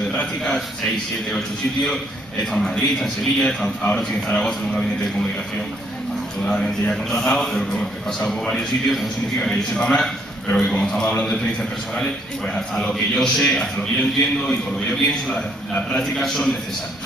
de práctica, 6, 7, 8 sitios. Está en Madrid, en Sevilla, ahora estoy en Zaragoza en un gabinete de comunicación afortunadamente ya contratado, pero bueno, he pasado por varios sitios, que no significa que yo sepa más, pero que como estamos hablando de experiencias personales, pues hasta lo que yo sé, hasta lo que yo entiendo y por lo que yo pienso, las prácticas son necesarias.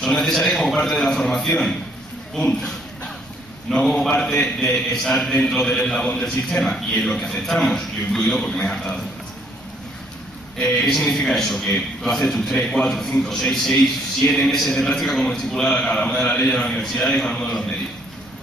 Son necesarias como parte de la formación, punto no como parte de estar dentro del eslabón del sistema y es lo que aceptamos, yo incluido porque me he hartado. Eh, ¿Qué significa eso? Que tú haces tus 3, 4, 5, 6, 6, 7 meses de práctica como estipula cada una de las leyes de la universidad y cada uno de los medios.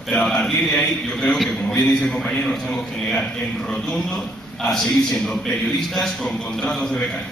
Pero a partir de ahí, yo creo que, como bien dice el compañero, nos tenemos que negar en rotundo a seguir siendo periodistas con contratos de becario.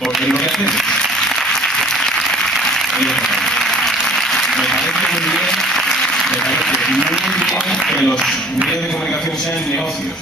Porque lo que hacemos. Me parece muy bien, me parece muy bien que los medios de comunicación sean negocios,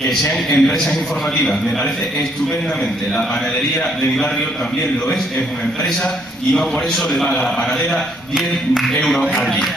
que sean empresas informativas. Me parece estupendamente. La panadería de mi barrio también lo es, es una empresa y no por eso le paga la panadera 10 euros al día.